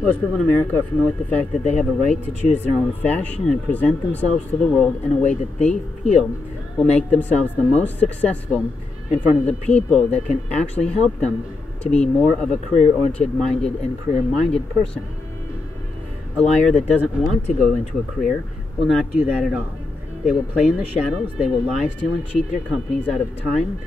Most people in America are familiar with the fact that they have a right to choose their own fashion and present themselves to the world in a way that they feel will make themselves the most successful in front of the people that can actually help them to be more of a career oriented minded and career minded person. A liar that doesn't want to go into a career will not do that at all. They will play in the shadows, they will lie, steal, and cheat their companies out of time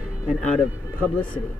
and out of publicity.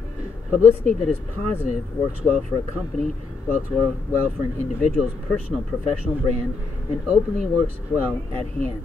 Publicity that is positive works well for a company, works well for an individual's personal professional brand, and openly works well at hand.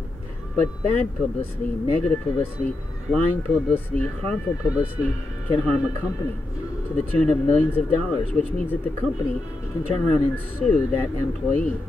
But bad publicity, negative publicity, lying publicity, harmful publicity can harm a company to the tune of millions of dollars, which means that the company can turn around and sue that employee.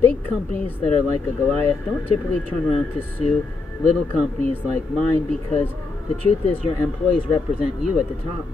Big companies that are like a Goliath don't typically turn around to sue little companies like mine because the truth is your employees represent you at the top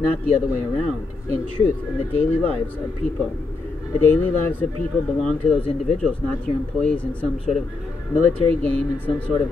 not the other way around. In truth, in the daily lives of people. The daily lives of people belong to those individuals, not to your employees in some sort of military game, in some sort of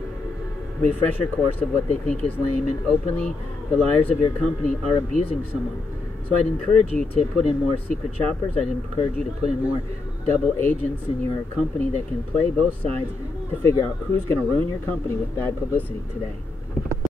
refresher course of what they think is lame, and openly the liars of your company are abusing someone. So I'd encourage you to put in more secret shoppers. I'd encourage you to put in more double agents in your company that can play both sides to figure out who's going to ruin your company with bad publicity today.